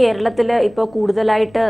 കേരളത്തിൽ ഇപ്പോൾ കൂടുതലായിട്ട്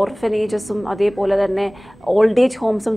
ഓർഫനേജസും അതേപോലെ തന്നെ ഓൾഡ് ഏജ് ഹോംസും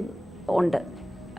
ഉണ്ട്.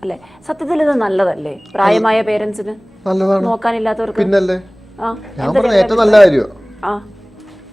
അല്ലെ? സത്യത്തിൽ ഇത് നല്ലതല്ലേ? പ്രായമായ പേരൻസിന് നല്ലതാണ്. നോക്കാനില്ലാത്തവർക്ക്? പിന്നല്ലേ? ആ ഞാൻ പറഞ്ഞ ഏറ്റവും നല്ല കാര്യമാണ് ആ.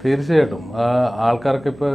തീർച്ചയായിട്ടും. ആ, ആൾക്കാർക്ക് ഇപ്പോൾ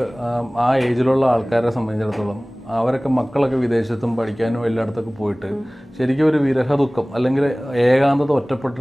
ആ ഏജിലുള്ള ആൾക്കാരെ സംബന്ധിച്ചിടത്തോളം അവരൊക്കെ മക്കളൊക്കെ വിദേശത്തും പഠിക്കാനും എല്ലായിടത്തൊക്കെ പോയിട്ട് ശരിക്കും ഒരു വിരഹ ദുഃഖം അല്ലെങ്കിൽ ഏകാന്തത ഒറ്റപ്പെട്ട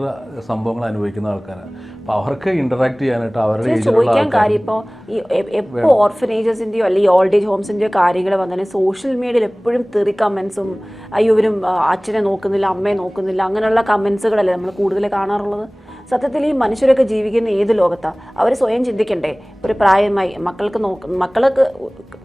സംഭവങ്ങൾ അനുഭവിക്കുന്ന ആൾക്കാരാണ്. അപ്പോൾ അവർക്ക് ഇന്ററാക്ട് ചെയ്യാനായിട്ട് അവരുടെ ഏജിലുള്ള ഇപ്പോൾ ഈ എപ്പോൾ ഓർഫനേജസിന്റെയോ അല്ലെങ്കിൽ ഓൾഡ് ഏജ് ഹോംസിന്റെയോ കാര്യങ്ങൾ വന്നാലും സോഷ്യൽ മീഡിയയിൽ എപ്പോഴും തെറി കമൻസും അയ്യോ ഇവരും അച്ഛനെ നോക്കുന്നില്ല അമ്മയെ നോക്കുന്നില്ല അങ്ങനെയുള്ള കമൻസുകളല്ലേ നമ്മൾ കൂടുതൽ കാണാറുള്ളത്? സത്യത്തിൽ ഈ മനുഷ്യരൊക്കെ ജീവിക്കുന്ന ഏത് ലോകത്താണ് അവർ സ്വയം ചിന്തിക്കണ്ടേ? ഒരു പ്രായമായി മക്കൾക്ക് നോക്ക മക്കൾക്ക്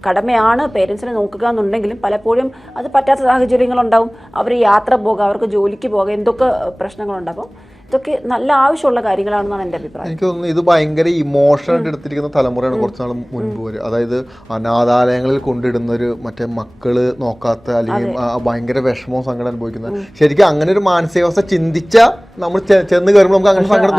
കടമയാണ് പേരൻസിനെ നോക്കുക എന്നുണ്ടെങ്കിലും പലപ്പോഴും അത് പറ്റാത്ത സാഹചര്യങ്ങളുണ്ടാവും. അവർ യാത്ര പോകുക അവർക്ക് ജോലിക്ക് പോകുക എന്തൊക്കെ പ്രശ്നങ്ങളുണ്ടാവും? ഇതൊക്കെ നല്ല ആവശ്യമുള്ള കാര്യങ്ങളാണെന്നാണ് എന്റെ അഭിപ്രായം. എനിക്ക് തോന്നുന്നു ഇത് ഭയങ്കര ഇമോഷണൽ എടുത്തിരിക്കുന്ന തലമുറയാണ് കുറച്ച് നാൾ മുൻപ് വരെ. അതായത് അനാഥാലയങ്ങളിൽ കൊണ്ടിടുന്ന ഒരു മറ്റേ മക്കൾ നോക്കാത്ത അല്ലെങ്കിൽ ആ ഭയങ്കര വിഷമവും സങ്കടം അനുഭവിക്കുന്നത് ശരിക്കും അങ്ങനെ ഒരു മാനസികാവസ്ഥ ചിന്തിച്ച നമ്മൾ ചെന്ന് കയറുമ്പോൾ നമുക്ക് അങ്ങനെ സങ്കടം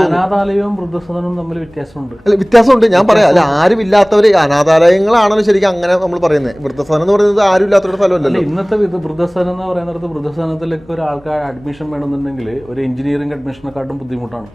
തോന്നും. അനാഥാലയവും വൃദ്ധസദനവും തമ്മിൽ വ്യത്യാസമുണ്ട്. അല്ല വ്യത്യാസമുണ്ട്. ഞാൻ പറയാം. അല്ല ആരും ഇല്ലാത്തവര് അനാഥാലയങ്ങളാണല്ലോ ശരിക്കും അങ്ങനെ നമ്മൾ പറയുന്നത്. വൃദ്ധസദനം എന്ന് പറയുന്നത് ആരും ഇല്ലാത്തൊരു സ്ഥലമല്ലല്ലോ ഇന്നത്തെ വൃദ്ധസദനം എന്ന് പറയുന്നിടത്ത് വൃദ്ധസദനത്തിലേക്ക് ഒരു ആൾക്കാർ അഡ്മിഷൻ വേണമെന്നുണ്ടെങ്കിൽ ഒരു എഞ്ചിനീയറിംഗ് അഡ്മിഷനെക്കാട്ടും ബുദ്ധിമുട്ടാണ്.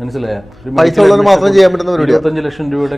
മനസ്സിലായ? പൈസ ഉള്ളവർ മാത്രം ചെയ്യാൻ പറ്റുന്ന പരിപാടിയാണ് ഇരുപത്തഞ്ച് ലക്ഷം രൂപയുടെ.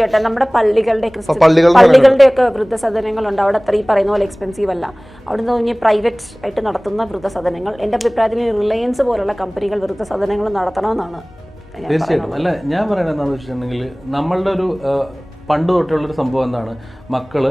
ചേട്ടാ. നമ്മുടെ പള്ളികളുടെ ഒക്കെ വൃദ്ധസദനങ്ങളുണ്ട്. അവിടെ അത്ര ഈ പറയുന്ന പോലെ എക്സ്പെൻസീവ് അല്ല. അവിടെ നിന്ന് പ്രൈവറ്റ് ആയിട്ട് നടത്തുന്ന വൃദ്ധസദനങ്ങൾ. എന്റെ അഭിപ്രായത്തിൽ റിലയൻസ് പോലുള്ള കമ്പനികൾ വൃദ്ധസദനങ്ങൾ നടത്തണമെന്നാണ് ഞാൻ തീർച്ചയായിട്ടും. അല്ല ഞാൻ പറയുന്നത് എന്താണെന്ന് വെച്ചിട്ടുണ്ടെങ്കിൽ നമ്മളുടെ ഒരു പണ്ട് തൊട്ടുള്ളൊരു സംഭവം എന്താണ്? മക്കൾ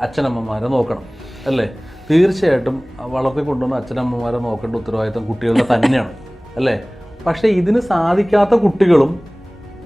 അച്ഛനമ്മമാരെ നോക്കണം. അല്ലേ? തീർച്ചയായിട്ടും വളർത്തി കൊണ്ടുവന്ന അച്ഛനമ്മമാരെ നോക്കേണ്ട ഉത്തരവാദിത്തം കുട്ടികളുടെ തന്നെയാണ്. അല്ലേ? പക്ഷേ ഇതിന് സാധിക്കാത്ത കുട്ടികളും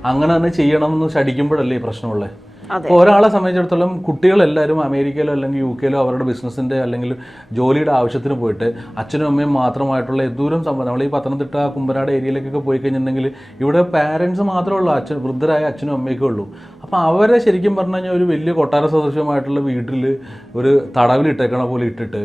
അങ്ങനെ തന്നെ ചെയ്യണമെന്ന് ശടിക്കുമ്പോഴല്ലേ ഈ പ്രശ്നമുള്ളത്. അപ്പോൾ ഒരാളെ സംബന്ധിച്ചിടത്തോളം കുട്ടികളെല്ലാവരും അമേരിക്കയിലോ അല്ലെങ്കിൽ യു കെയിലോ അവരുടെ ബിസിനസ്സിന്റെ അല്ലെങ്കിൽ ജോലിയുടെ ആവശ്യത്തിന് പോയിട്ട് അച്ഛനും അമ്മയും മാത്രമായിട്ടുള്ള ദൂരം സംബന്ധം നമ്മൾ ഈ പത്തനംതിട്ട കുമ്പനാട് ഏരിയയിലേക്കൊക്കെ പോയി കഴിഞ്ഞിട്ടുണ്ടെങ്കിൽ ഇവിടെ പാരൻസ് മാത്രമേ ഉള്ളൂ. അച്ഛൻ വൃദ്ധരായ അച്ഛനും അമ്മയൊക്കെ ഉള്ളൂ. അപ്പോൾ അവരെ ശരിക്കും പറഞ്ഞു കഴിഞ്ഞാൽ ഒരു വലിയ കൊട്ടാര സദൃശ്യമായിട്ടുള്ള വീട്ടിൽ ഒരു തടവിലിട്ടേക്കണ പോലെ ഇട്ടിട്ട്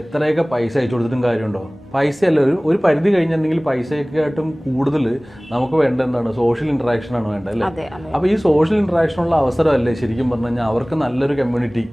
എത്രയൊക്കെ പൈസ അയച്ചു കൊടുത്തിട്ടും കാര്യമുണ്ടോ? പൈസയല്ല ഒരു ഒരു പരിധി കഴിഞ്ഞിട്ടുണ്ടെങ്കിൽ പൈസയൊക്കെ ആയിട്ടും കൂടുതൽ നമുക്ക് വേണ്ട എന്താണ്? സോഷ്യൽ ഇൻട്രാക്ഷൻ ആണ് വേണ്ടത് അല്ലേ? അപ്പോൾ ഈ സോഷ്യൽ ഇൻട്രാക്ഷനുള്ള അവസരമല്ലേ ശരിക്കും പറഞ്ഞു കഴിഞ്ഞാൽ അവർക്ക് നല്ലൊരു കമ്മ്യൂണിറ്റി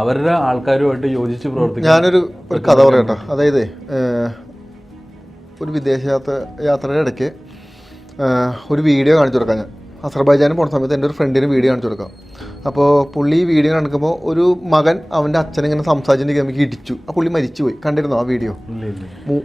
അവരുടെ ആൾക്കാരുമായിട്ട് യോജിച്ച് പ്രവർത്തിക്കും ഞാനൊരു ഒരു കഥ പറയട്ടെ. അതായത് ഒരു വിദേശ യാത്ര യാത്രയുടെ ഇടയ്ക്ക് ഒരു വീഡിയോ കാണിച്ചു കൊടുക്കാം ഞാൻ. അസർബൈജാനിൽ പോണ സമയത്ത് എന്റെ ഒരു ഫ്രണ്ടിന് വീഡിയോ കാണിച്ചു കൊടുക്കാം. അപ്പോൾ പുള്ളി ഈ വീഡിയോ കാണിക്കുമ്പോൾ ഒരു മകൻ അവന്റെ അച്ഛനെ ഇങ്ങനെ സംസാരിച്ചിട്ടുണ്ടെങ്കിൽ ഇടിച്ചു. ആ പുള്ളി മരിച്ചുപോയി. കണ്ടിരുന്നോ ആ വീഡിയോ?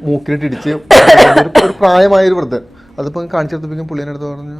മൂക്കിലിട്ട് ഇടിച്ച്. ഒരു പ്രായമായൊരു പ്രായമായ ഒരു വൃദ്ധൻ അതിപ്പോൾ കാണിച്ചെടുത്തപ്പോഴേക്കും പുള്ളിനെ അടുത്ത് പറഞ്ഞു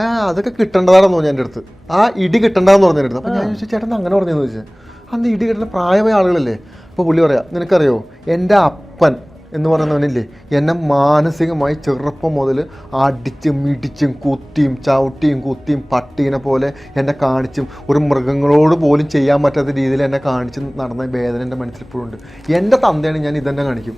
ആ അതൊക്കെ കിട്ടേണ്ടതാണെന്ന് തോന്നി എന്റെ അടുത്ത്. ആ ഇടി കിട്ടണ്ടെന്ന് പറഞ്ഞു എന്റെ അടുത്ത്. അപ്പോൾ ഞാൻ ചോദിച്ചു ചേട്ടൻ അങ്ങനെ പറഞ്ഞെന്ന് ചോദിച്ചത് അന്ന് ഇടി കിട്ടുന്ന പ്രായമായ ആളുകളല്ലേ? അപ്പോൾ പുള്ളി പറയാം നിനക്കറിയോ എന്റെ അപ്പൻ എന്ന് പറയുന്നവനില്ലേ എന്നെ മാനസികമായി ചെറുപ്പം മുതൽ അടിച്ചും മിടിച്ചും കുത്തിയും ചവിട്ടിയും കുത്തിയും പട്ടീനെ പോലെ എന്നെ കാണിച്ചും ഒരു മൃഗങ്ങളോട് പോലും ചെയ്യാൻ പറ്റാത്ത രീതിയിൽ എന്നെ കാണിച്ച് നടന്ന വേദന എന്റെ മനസ്സിൽ ഇപ്പോഴും ഉണ്ട്. എന്റെ തന്തയാണ് ഞാൻ ഇതന്നെ കാണിക്കും.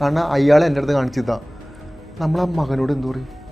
കാരണം അയാൾ എന്റെ അടുത്ത് കാണിച്ചതാ. നമ്മളാ മകനോട് എന്തു പറയും?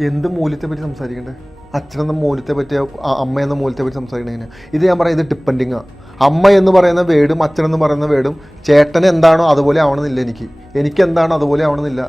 എന്ത് മൂല്യത്തെ പറ്റി സംസാരിക്കണ്ടേ? അച്ഛനെന്ന മൂല്യത്തെ പറ്റി അമ്മ എന്ന മൂല്യത്തെ പറ്റി സംസാരിക്കണേ ഇത് ഞാൻ പറയുന്നത് ഡിപ്പെൻഡിങ് ആണ് അമ്മ എന്ന് പറയുന്ന വേടും അച്ഛൻ എന്ന് പറയുന്ന വേടും ചേട്ടൻ എന്താണോ അതുപോലെ ആവണമെന്നില്ല എനിക്ക്. എനിക്ക് എന്താണോ അതുപോലെ ആവണമെന്നില്ല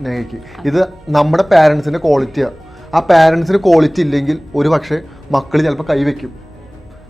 നേഹയ്ക്ക് ഇത് നമ്മുടെ പാരൻസിന്റെ ക്വാളിറ്റിയാണ് ആ. പാരൻസിന് ക്വാളിറ്റി ഇല്ലെങ്കിൽ ഒരു പക്ഷേ മക്കൾ ചിലപ്പോൾ കൈവയ്ക്കും.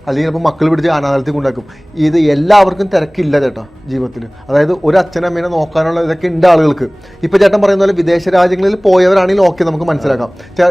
അല്ലെങ്കിൽ ചിലപ്പോൾ മക്കൾ പിടിച്ച് അനാഥാലയത്തിൽ കൊണ്ടാക്കും ഇത് എല്ലാവർക്കും തിരക്കില്ല ചേട്ടാ ജീവിതത്തിൽ അതായത് ഒരു അച്ഛനമ്മേനെ നോക്കാനുള്ള ഇതൊക്കെ ഉണ്ട് ആളുകൾക്ക്. ഇപ്പോൾ ചേട്ടൻ പറയുന്ന പോലെ വിദേശ രാജ്യങ്ങളിൽ പോയവരാണെങ്കിൽ ഓക്കെ നമുക്ക് മനസ്സിലാക്കാം.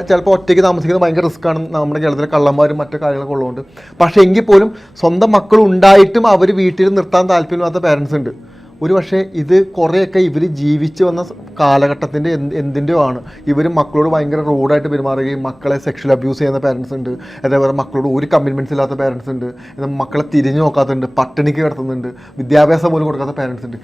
ചിലപ്പോൾ ഒറ്റയ്ക്ക് താമസിക്കുന്നത് ഭയങ്കര റിസ്ക് ആണ് നമ്മുടെ കേരളത്തിലെ കള്ളന്മാരും മറ്റു കാര്യങ്ങളൊക്കെ ഉള്ളതുകൊണ്ട്. പക്ഷേ എങ്കിൽ പോലും സ്വന്തം മക്കൾ ഉണ്ടായിട്ടും അവർ വീട്ടിൽ നിർത്താൻ താല്പര്യമില്ലാത്ത പേരൻസ് ഉണ്ട്. ഒരു പക്ഷേ ഇത് കുറേയൊക്കെ ഇവർ ജീവിച്ചു വന്ന കാലഘട്ടത്തിന്റെ എന്ത് എന്തിന്റെയോ ആണ്. ഇവർ മക്കളോട് ഭയങ്കര റൂഡായിട്ട് പെരുമാറുകയും മക്കളെ സെക്ഷൽ അബ്യൂസ് ചെയ്യുന്ന പാരൻസ് ഉണ്ട്. അതേപോലെ മക്കളോട് ഒരു കമ്മിറ്റ്മെന്റ്സ് ഇല്ലാത്ത പാരൻസ് ഉണ്ട്. എന്നാൽ മക്കളെ തിരിഞ്ഞു നോക്കാത്തുണ്ട് പട്ടിണിക്ക് കിടത്തുന്നുണ്ട് വിദ്യാഭ്യാസം പോലും കൊടുക്കാത്ത പാരൻസ് ഉണ്ട്.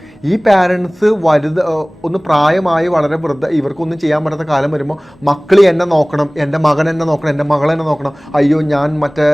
ഈ പാരൻസ് വലുത് ഒന്ന് പ്രായമായി വളരെ വൃദ്ധ ഇവർക്കൊന്നും ചെയ്യാൻ പറ്റാത്ത കാലം വരുമ്പോൾ മക്കൾ എന്നെ നോക്കണം എന്റെ മകൻ എന്നെ നോക്കണം എന്റെ മകൾ എന്നെ നോക്കണം. അയ്യോ ഞാൻ മറ്റേ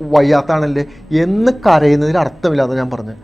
വയ്യാത്താണല്ലേ എന്ന് കരയുന്നതിന് അർത്ഥമില്ലാതെ ഞാൻ പറഞ്ഞു.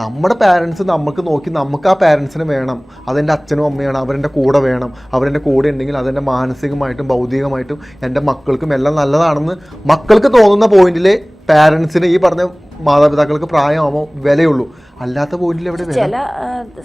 നമ്മുടെ പാരൻസ് നമുക്ക് നോക്കി നമുക്ക് ആ പാരൻസിന് വേണം. അതെന്റെ അച്ഛനും അമ്മയാണ് അവരെന്റെ കൂടെ വേണം. അവരെന്റെ കൂടെ ഉണ്ടെങ്കിൽ അതെന്റെ മാനസികമായിട്ടും ഭൗതികമായിട്ടും എന്റെ മക്കൾക്കും എല്ലാം നല്ലതാണെന്ന് മക്കൾക്ക് തോന്നുന്ന പോയിന്റിൽ പാരൻസിന് ഈ പറഞ്ഞ മാതാപിതാക്കൾക്ക് പ്രായമാകുമ്പോൾ വിലയുള്ളൂ. അല്ലാത്ത പോയിന്റിൽ എവിടെ ചില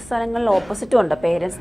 സ്ഥലങ്ങളിൽ ഓപ്പോസിറ്റും ഉണ്ട്. പേരൻസ്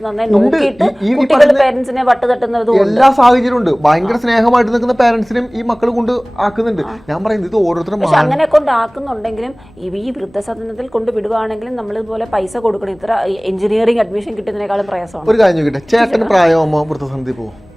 പേരൻസിനെ വട്ട് തട്ടുന്നതും ഉണ്ട്. എല്ലാ സാഹചര്യം ഉണ്ട്. ഭയങ്കര സ്നേഹമായിട്ട് നിൽക്കുന്ന പേരൻസിനും ഈ മക്കൾ കൊണ്ട് ആക്കുന്നുണ്ട്. ഞാൻ പറയുന്നത് ഇത് ഓരോരുത്തരും അങ്ങനെ കൊണ്ട് ആക്കുന്നുണ്ടെങ്കിലും ഈ ഈ വൃദ്ധസദനത്തിൽ കൊണ്ട് വിടുവാണെങ്കിലും നമ്മൾ ഇതുപോലെ പൈസ കൊടുക്കണം. ഇത്ര എഞ്ചിനീയറിംഗ് അഡ്മിഷൻ കിട്ടുന്നതിനേക്കാളും പ്രയാസമാണ്. ഒരു കാര്യം കിട്ടെ ചേട്ടന് പ്രായമാകുമ്പോൾ വൃദ്ധസദനത്തിൽ പോകും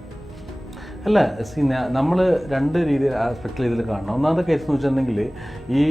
അല്ല സി നമ്മൾ രണ്ട് രീതി ആസ്പെക്റ്റിൽ ഇതിൽ കാണണം. ഒന്നാമത്തെ കേസ് എന്ന് വെച്ചിട്ടുണ്ടെങ്കിൽ ഈ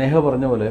നേഹ പറഞ്ഞ പോലെ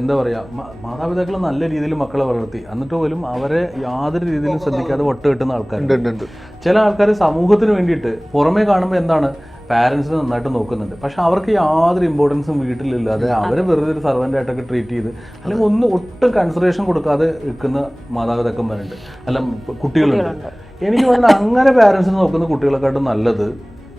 എന്താ പറയുക മാതാപിതാക്കൾ നല്ല രീതിയിൽ മക്കളെ വളർത്തി. എന്നിട്ട് പോലും അവരെ യാതൊരു രീതിയിലും ശ്രദ്ധിക്കാതെ ഒട്ട് കിട്ടുന്ന ആൾക്കാരുണ്ട്. ചില ആൾക്കാർ സമൂഹത്തിന് വേണ്ടിയിട്ട് പുറമേ കാണുമ്പോൾ എന്താണ് പാരൻസിനെ നന്നായിട്ട് നോക്കുന്നുണ്ട്. പക്ഷെ അവർക്ക് യാതൊരു ഇമ്പോർട്ടൻസും വീട്ടിലില്ലാതെ അവരെ വെറുതെ ഒരു സർവന്റ് ആയിട്ടൊക്കെ ട്രീറ്റ് ചെയ്ത് അല്ലെങ്കിൽ ഒന്നും ഒട്ടും കൺസിഡറേഷൻ കൊടുക്കാതെ നിൽക്കുന്ന മാതാപിതാക്കന്മാരുണ്ട്. അല്ല കുട്ടികളുണ്ട്. എനിക്ക് തോന്നുന്നത് അങ്ങനെ പാരൻസിനെ നോക്കുന്ന കുട്ടികളെക്കാട്ടും നല്ലത്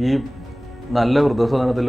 ഈ നല്ല വൃദ്ധസദനത്തിൽ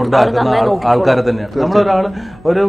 കൊണ്ടാക്കുന്ന ആൾക്കാരെ തന്നെയാണ്. നമ്മളൊരാൾ ഒരു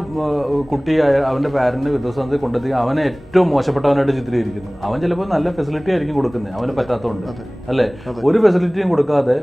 കുട്ടിയായ അവന്റെ പാരന്റ് വൃദ്ധസദനത്തിൽ കൊണ്ടെത്തി അവനെ ഏറ്റവും മോശപ്പെട്ടവനായിട്ട് ചിത്രീകരിക്കുന്നു. അവൻ ചിലപ്പോൾ നല്ല ഫെസിലിറ്റി ആയിരിക്കും കൊടുക്കുന്നത് അവന് പറ്റാത്തതുകൊണ്ട് അല്ലേ? ഒരു ഫെസിലിറ്റിയും കൊടുക്കാതെ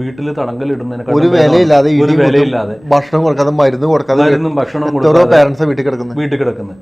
വീട്ടിൽ തടങ്കലിടുന്നതിനെക്കാട്ടും ഒരു. വിലയില്ലാതെ ഒരു വിലയില്ലാതെ. ഭക്ഷണം കൊടുക്കാതെ മരുന്ന് കൊടുക്കാതെ മരുന്നും ഭക്ഷണം കൊടുക്കാതെ വീട്ടിൽ കിടക്കുന്നത് വീട്ടിൽ കിടക്കുന്നത്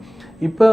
ഇപ്പൊ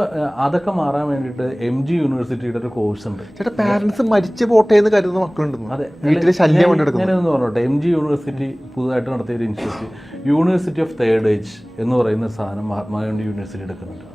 അതൊക്കെ മാറാൻ വേണ്ടിയിട്ട് എം ജി യൂണിവേഴ്സിറ്റിയുടെ ഒരു കോഴ്സ് ഉണ്ട്. ചേട്ടാ പാരന്റ്സ് മരിച്ചു പോട്ടെ എന്ന് കരുതുന്ന മക്കളുണ്ടെന്ന്. അതെ. വീട്ടിൽ ശല്യം കൊണ്ട് കിടക്കുന്നു ഞാനൊന്ന് പറഞ്ഞോട്ടെ എം ജി യൂണിവേഴ്സിറ്റി പുതുതായിട്ട് നടത്തിയ ഒരു institute university of third age എന്ന് പറയുന്ന സാധനം മഹാത്മാഗാന്ധി യൂണിവേഴ്സിറ്റി എടുക്കുന്നുണ്ട്.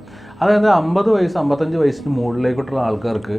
അതായത് അമ്പത് വയസ്സ് അമ്പത്തഞ്ച് വയസ്സിന് മുകളിലേക്കുള്ള ആൾക്കാർക്ക്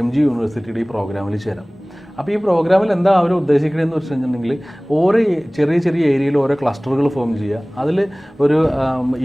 എം ജി യൂണിവേഴ്സിറ്റിയുടെ ഈ പ്രോഗ്രാമിൽ ചേരാം. അപ്പോൾ ഈ പ്രോഗ്രാമിൽ എന്താ അവർ ഉദ്ദേശിക്കണമെന്ന് വെച്ചിട്ടുണ്ടെങ്കിൽ ഓരോ ചെറിയ ചെറിയ ഏരിയയിൽ ഓരോ ക്ലസ്റ്ററുകൾ ഫോം ചെയ്യുക. അതിൽ ഒരു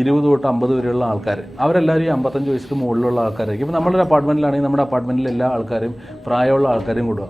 ഇരുപത് തൊട്ട് അമ്പത് വരെയുള്ള ആൾക്കാർ. അവരെല്ലാവരും ഈ അമ്പത്തഞ്ച് വയസ്സിന് മുകളിലുള്ള ആൾക്കാരായിരിക്കും. ഇപ്പോൾ നമ്മളൊരു അപ്പാർട്ട്മെന്റിലാണെങ്കിൽ നമ്മുടെ അപ്പാർട്ട്മെന്റിൽ എല്ലാ ആൾക്കാരും പ്രായമുള്ള ആൾക്കാരും കൂടുക.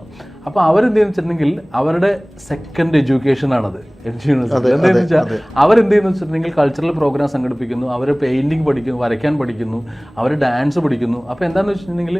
അപ്പോൾ അവരെന്ത് വെച്ചിട്ടുണ്ടെങ്കിൽ അവരുടെ സെക്കൻഡ് എഡ്യൂക്കേഷൻ ആണത്. എന്താണെന്ന് വെച്ചാൽ അവരെന്ത് ചെയ്യുന്ന വെച്ചിട്ടുണ്ടെങ്കിൽ കൾച്ചറൽ പ്രോഗ്രാം സംഘടിപ്പിക്കുന്നു. അവർ പെയിന്റിങ് പഠിക്കുന്നു വരയ്ക്കാൻ പഠിക്കുന്നു. അവർ ഡാൻസ് പഠിക്കുന്നു. അപ്പോൾ എന്താണെന്ന് വെച്ചിട്ടുണ്ടെങ്കിൽ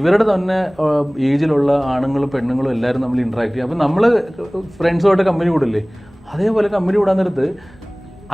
ഇവരുടെ തന്നെ ഏജിലുള്ള ആണുങ്ങളും പെണ്ണുങ്ങളും എല്ലാവരും നമ്മൾ ഇൻട്രാക്ട് ചെയ്യും. അപ്പം നമ്മൾ ഫ്രണ്ട്സുമായിട്ട് കമ്പനി കൂടില്ലേ? അതേപോലെ കമ്പനി കൂടാൻ നേരത്ത്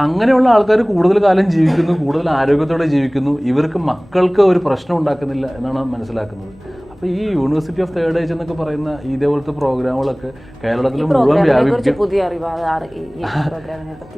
അങ്ങനെയുള്ള ആൾക്കാർ കൂടുതൽ കാലം ജീവിക്കുന്നു കൂടുതൽ ആരോഗ്യത്തോടെ ജീവിക്കുന്നു. ഇവർക്ക് മക്കൾക്ക് ഒരു പ്രശ്നം ഉണ്ടാക്കുന്നില്ല എന്നാണ് മനസ്സിലാക്കുന്നത്. അപ്പോൾ ഈ യൂണിവേഴ്സിറ്റി ഓഫ് തേർഡ് ഏജ് എന്നൊക്കെ പറയുന്ന ഇതേപോലത്തെ പ്രോഗ്രാമുകളൊക്കെ കേരളത്തിൽ മുഴുവൻ വ്യാപിക്കും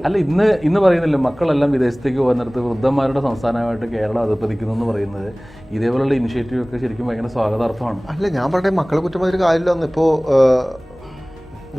അല്ല ഇന്ന് ഇന്ന് പറയുന്നില്ല മക്കളെല്ലാം വിദേശത്തേക്ക് പോകുന്നിടത്ത് വൃദ്ധന്മാരുടെ സംസ്ഥാനമായിട്ട് കേരളം അധപ്പതിക്കുന്നു എന്ന് പറയുന്നത്. ഇതേപോലുള്ള ഇനിഷ്യേറ്റീവ് ഒക്കെ ശരിക്കും ഭയങ്കര സ്വാഗതാർത്ഥമാണ്. അല്ല ഞാൻ പറഞ്ഞ മക്കളെ കുറ്റം പറഞ്ഞൊരു കാര്യമില്ല ഇപ്പോ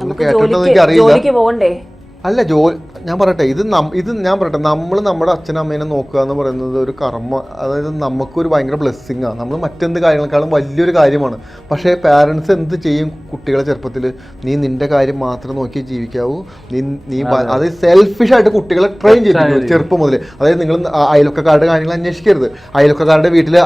നമുക്ക് കേട്ടിട്ടുണ്ടോ ജോലിക്ക് അറിയില്ല അല്ല ജോ ഞാൻ പറയട്ടെ ഇത് ഇത് ഞാൻ പറയട്ടെ നമ്മൾ നമ്മുടെ അച്ഛനും അമ്മേനെ നോക്കുക എന്ന് പറയുന്നത് ഒരു കർമ്മ അതായത് നമുക്കൊരു ഭയങ്കര ബ്ലെസ്സിങ് ആണ് നമ്മൾ മറ്റെന്ത് കാര്യങ്ങളെക്കാളും വലിയൊരു കാര്യമാണ്. പക്ഷേ പാരൻസ് എന്ത് ചെയ്യും കുട്ടികളെ ചെറുപ്പത്തിൽ നീ നിന്റെ കാര്യം മാത്രം നോക്കി ജീവിക്കാവൂ. നീ നീ അതായത് അത്. സെൽഫിഷ് ആയിട്ട് കുട്ടികളെ ട്രെയിൻ ചെയ്യിപ്പിക്കും ചെറുപ്പം മുതൽ അതായത് നിങ്ങൾ അയൽവക്കക്കാരുടെ കാര്യങ്ങൾ അന്വേഷിക്കരുത്. അയൽവക്കക്കാരുടെ വീട്ടിൽ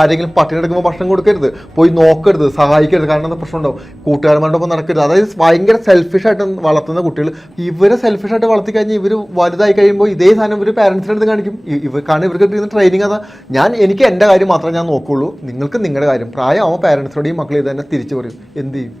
ആരെങ്കിലും പട്ടിണി എടുക്കുമ്പോൾ ഭക്ഷണം കൊടുക്കരുത്. പോയി നോക്കരുത് സഹായിക്കരുത്. കാരണം എന്താ പ്രശ്നം ഉണ്ടാവും കൂട്ടുകാരന്മാരുടെ ഒപ്പം നടക്കരുത്. അതായത് ഭയങ്കര സെൽഫിഷ് ആയിട്ട് വളർത്തുന്ന കുട്ടികൾ ഇവരെ സെൽഫിഷ് ആയിട്ട് വളർത്തി കഴിഞ്ഞ് ഇവർ വലുതായി കഴിയുമ്പോൾ ഇതേ സാധനം ഇവർ പാരൻസിന്റെ അടുത്ത് കാണിക്കും. ഇവർ കാരണം ഇവർക്ക് കിട്ടുന്ന ട്രെയിനിങ് അതാ. ഞാൻ എനിക്ക് എന്റെ കാര്യം മാത്രമേ ഞാൻ നോക്കുള്ളൂ. നിങ്ങൾക്ക് നിങ്ങളുടെ കാര്യം. പ്രായമാകുമ്പോൾ പാരൻസിനോടെയും ഈ മക്കൾ ഇത് തന്നെ തിരിച്ചു പറയും. എന്ത് ചെയ്യും?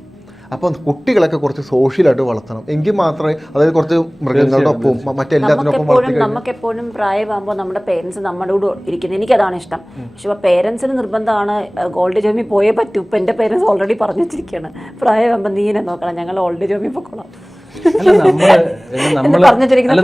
അപ്പം കുട്ടികളൊക്കെ കുറച്ച് സോഷ്യലായിട്ട് വളർത്തണം. എങ്കിൽ മാത്രമേ അതായത് കുറച്ച് മൃഗങ്ങളോടൊപ്പം മറ്റെല്ലാത്തിനൊപ്പം നമുക്ക് നമുക്കെപ്പോഴും നമുക്കെപ്പോഴും പ്രായമാകുമ്പോൾ നമ്മുടെ പേരൻസ് നമ്മുടെ കൂടെ ഇരിക്കുന്നത് എനിക്കതാണ് ഇഷ്ടം. പക്ഷെ ഇപ്പോൾ പേരൻസിന് നിർബന്ധമാണ് ഗോൾഡ് ജോമി പോയേ പറ്റൂ. ഇപ്പം എന്റെ പേരൻസ് ഓൾറെഡി പറഞ്ഞു വെച്ചിരിക്കുകയാണ് പ്രായമാകുമ്പോൾ നീനെ എന്നെ നോക്കണം. ഞങ്ങൾ ഓൾഡ് ജോമി പൊക്കോളാം.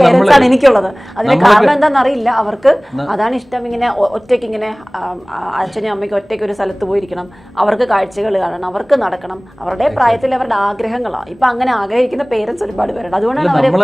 പേരൻസ് ആണ് എനിക്കുള്ളത്. അതിന് കാരണം എന്താണെന്ന് അറിയില്ല അവർക്ക് അതാണ് ഇഷ്ടം ഇങ്ങനെ ഒറ്റയ്ക്ക് ഇങ്ങനെ അച്ഛനും അമ്മയ്ക്ക് ഒറ്റയ്ക്ക് ഒരു സ്ഥലത്ത് പോയിരിക്കണം. അവർക്ക് കാഴ്ചകൾ കാണണം അവർക്ക് നടക്കണം. അവരുടെ പ്രായത്തിൽ അവരുടെ ആഗ്രഹങ്ങളാണ് ഇപ്പൊ അങ്ങനെ ആഗ്രഹിക്കുന്ന പേരൻസ് ഒരുപാട് പേരുണ്ട്. അതുകൊണ്ടാണ് നമ്മൾ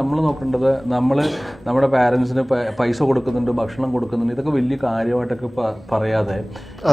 നമ്മൾ നോക്കേണ്ടത് നമ്മൾ നമ്മുടെ പാരന്റ്സിന് പൈസ കൊടുക്കുന്നുണ്ട് ഭക്ഷണം കൊടുക്കുന്നുണ്ട്. ഇതൊക്കെ വലിയ കാര്യമായിട്ടൊക്കെ പറയാതെ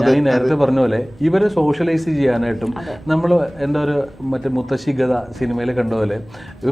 ഞാൻ ഈ നേരത്തെ പറഞ്ഞ പോലെ ഇവരെ സോഷ്യലൈസ് ചെയ്യാനായിട്ടും നമ്മൾ എന്താ ഒരു മറ്റേ മുത്തശ്ശി ഗത സിനിമയിൽ കണ്ടതുപോലെ.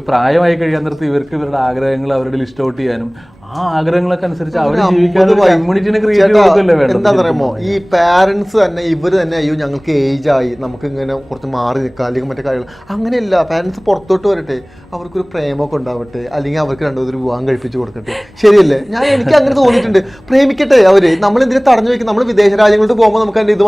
പ്രായമായി കഴിയാൻ നിർത്തി ഇവർക്ക് ഇവരുടെ ആഗ്രഹങ്ങൾ അവരുടെ ലിസ്റ്റ് ഔട്ട് ചെയ്യാനും ആ ആഗ്രഹങ്ങളൊക്കെ അനുസരിച്ച് അവർ ജീവിക്കാൻ ഒരു കമ്മ്യൂണിറ്റിനെ ക്രിയേറ്റ് ചെയ്തൊക്കെയല്ലേ വേണ്ടത് എന്താണെന്ന് ഈ പാരന്റ്സ് തന്നെ ഇവർ തന്നെ അയ്യോ ഞങ്ങൾക്ക് ഏജ് ആയി നമുക്ക് ഇങ്ങനെ കുറച്ച് മാറി നിൽക്കാം അല്ലെങ്കിൽ മറ്റേ കാര്യങ്ങൾ. അങ്ങനെയല്ല പാരന്റ്സ് പുറത്തോട്ട് വരട്ടെ അവർക്കൊരു പ്രേമമൊക്കെ ഉണ്ടാവട്ടെ അല്ലെങ്കിൽ അവർക്ക് രണ്ടുപേരും വിവാഹം കഴിപ്പിച്ച് കൊടുക്കട്ടെ. ശരിയല്ലേ? ഞാൻ എനിക്ക് അങ്ങനെ തോന്നിയിട്ടുണ്ട്. പ്രേമിക്കട്ടെ അവർ. നമ്മൾ എന്തിനെ തടഞ്ഞു വെക്കും നമ്മൾ വിദേശ രാജ്യങ്ങളിലോട്ട് പോകുമ്പോൾ നമുക്ക് അതിന്റെ ഇത്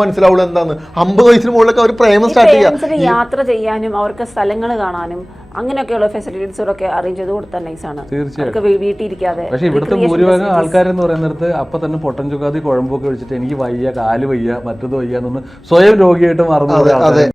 മനസ്സിലാവുള്ളൂ എന്താണ്. അമ്പത് വയസ്സിന് മുകളിലൊക്കെ അവർ പ്രേമം സ്റ്റാർട്ട് ചെയ്യാം യാത്ര ചെയ്യാനും അവർക്ക് സ്ഥലങ്ങൾ കാണാനും അങ്ങനെയൊക്കെയുള്ള ഫെസിലിറ്റീസുകളൊക്കെ അറേഞ്ച് ചെയ്ത് കൊടുത്താൽ നൈസാണ് തീർച്ചയായും. വീട്ടിലിരിക്കാതെ പക്ഷേ ഇവിടുത്തെ ഭൂരിഭാഗം ആൾക്കാരെന്ന് പറയുന്നിടത്ത് അപ്പൊ തന്നെ പൊട്ടൻ ചുക്കാതി കുഴമ്പൊക്കെ ഒഴിച്ചിട്ട് എനിക്ക് വയ്യ കാൽ വയ്യ മറ്റത് വയ്യ എന്നൊന്ന് സ്വയം രോഗിയായിട്ട് മറന്നു.